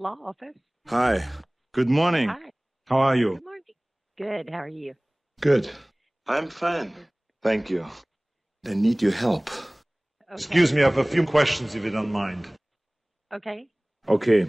Law office. Hi. Good morning. Hi. How are you? Good morning. Good. How are you? Good. I'm fine. Thank you. I need your help. Okay. Excuse me, I have a few questions if you don't mind. Okay. Okay.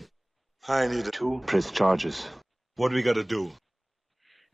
I need to press charges. What do we got to do?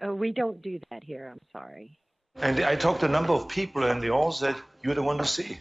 Oh, we don't do that here. I'm sorry. And I talked to a number of people, and they all said you're the one to see.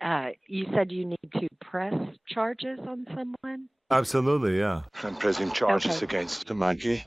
Uh, you said you need to press charges on someone. Absolutely, yeah. I'm pressing charges Okay. against the monkey.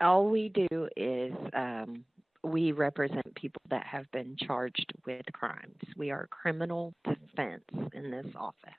All we do is um, we represent people that have been charged with crimes. We are criminal defense in this office.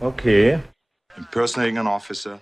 Okay. Impersonating an officer,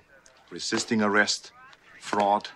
resisting arrest, fraud,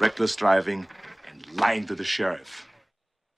reckless driving, and lying to the sheriff.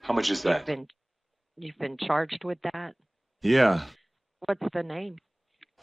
How much is You've been you've been charged with that. Yeah. What's the name?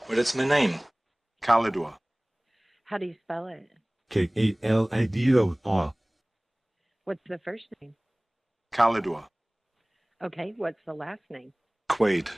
Well, that's my name. Kalidor. How do you spell it? K A L I D O R. What's the first name? Kalidor. Okay. What's the last name? Quaid.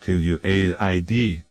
K U A I D.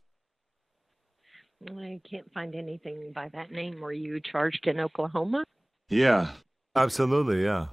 I can't find anything by that name. Were you charged in Oklahoma? Yeah. Absolutely, yeah.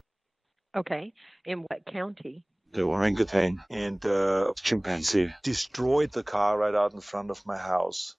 Okay. In what county? The orangutan and the chimpanzee destroyed the car right out in front of my house.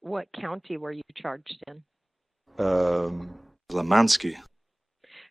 What county were you charged in? Um, Lamansky.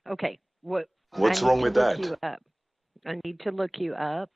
Okay. What? What's wrong with that? I need to look you up.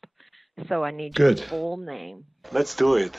So I need Good. your full name. Let's do it.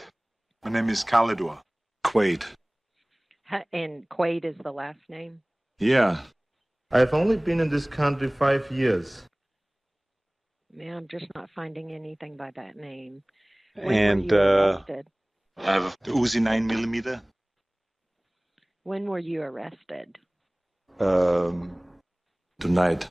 My name is Kalidor. Quaid. Ha- And Quaid is the last name. Yeah. I've only been in this country five years. Man, I'm just not finding anything by that name. When were And you uh, arrested? I have the Uzi 9 millimeter. When were you arrested? Um, tonight.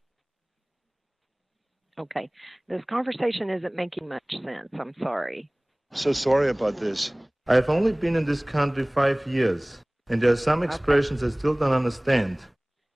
Okay. This conversation isn't making much sense. I'm sorry. So sorry about this. I've only been in this country five years, and there are some expressions I still don't understand.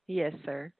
Yes, sir.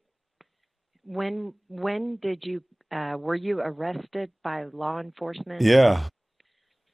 When when did you uh, were you arrested by law enforcement? Yeah.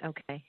Okay.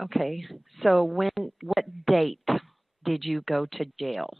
Okay. So when what date did you go to jail?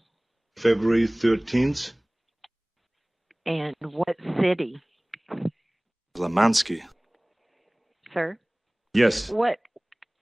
February 13th. And what city, Lamansky. sir? Yes. What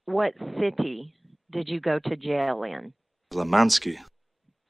what city did you go to jail in? Lamansky.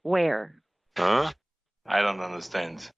Where? Huh? I don't understand.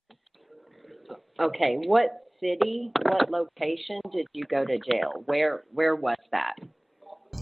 Okay, what city, what location did you go to jail? Where where was that?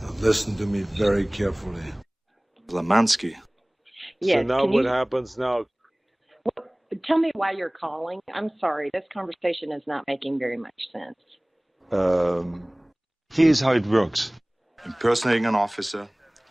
Now listen to me very carefully. Lamansky. Yes, so now can what you- happens now? Tell me why you're calling. I'm sorry, this conversation is not making very much sense. Um, here's how it works. Impersonating an officer,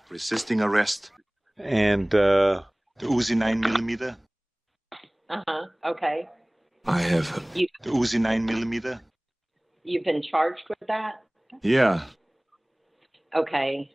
resisting arrest, and uh, the Uzi 9 millimeter. Uh huh. Okay. I have You the Uzi 9 millimeter. you've been charged with that? Yeah. Okay.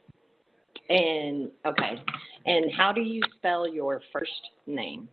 And okay. And how do you spell your first name?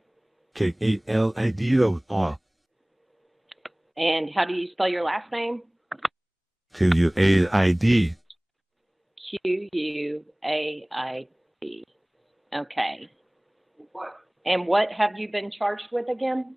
K A L I D O R. And how do you spell your last name? Q U A I D. Q U A I D. Okay. And what have you been charged with again?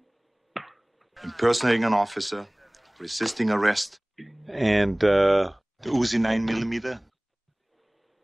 Impersonating an officer, resisting arrest, and uh, the Uzi 9 millimeter.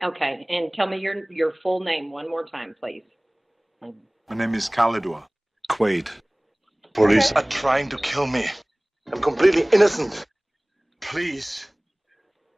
Okay. And tell me your your full name one more time, please. My name is Kalidor. Quaid. Police Okay. are trying to kill me. I'm completely innocent. Please.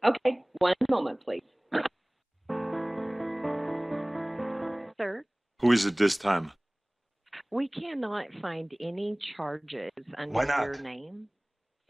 Okay. One moment, please. Sir, Who is it this time? we cannot find any charges under Why not? your name.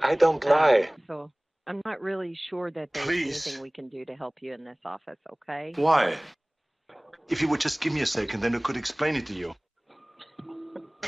I don't Uh, so I'm not really sure that there's Please. anything we can do to help you in this office, okay? Why? If you would just give me a second, then I could explain it to you.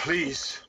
Please.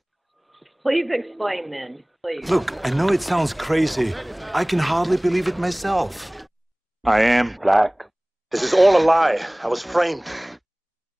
Please explain then, please. Look, I know it sounds crazy, I can hardly believe it myself. I am black. This is all a lie. I was framed.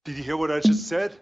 Did you hear what I just said?